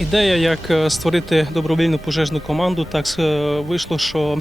Ідея, як е, створити добровільну пожежну команду, так е, вийшло, що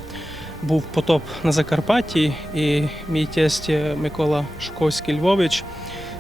був потоп на Закарпатті, і мій тесть е, Микола Шковський Львович.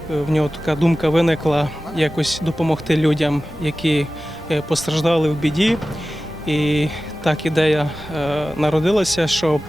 В нього така думка виникла якось допомогти людям, які постраждали в біді. І так ідея народилася, щоб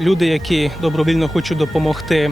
люди, які добровільно хочуть допомогти,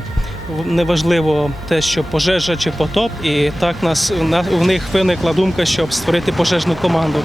неважливо те, що пожежа чи потоп, і так нас на- в них виникла думка, щоб створити пожежну команду.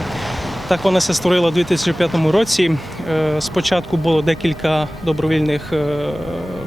Так вона се створила у 2005 році. Е, Спочатку було декілька добровільних е,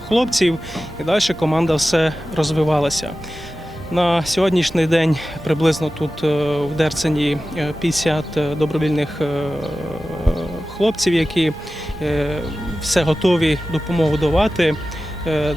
хлопців, і далі команда все розвивалася. На сьогоднішній день приблизно тут е, в Дерцені е, 50 добровільних хлопців, які все готові допомогу давати. Е,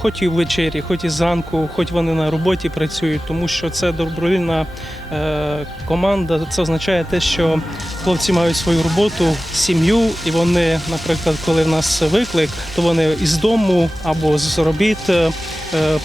Хоч і ввечері, хоч і зранку, хоч вони на роботі працюють, тому що це добровільна е, команда. Це означає те, що хлопці мають свою роботу, сім'ю, і вони, наприклад, коли в нас виклик, то вони із дому або з робіт е,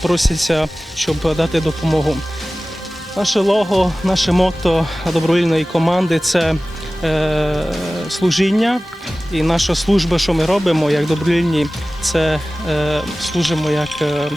просяться, щоб дати допомогу. Наше лого, наше мото добровільної команди це служіння. І наша служба, що ми робимо як добровільні, це е, служимо як е,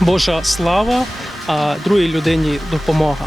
Божа слава, а другій людині допомога.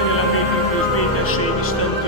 Kegyelem nékünk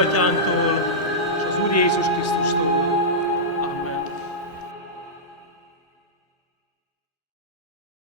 atyámtól, és az Úr Jézus Krisztus.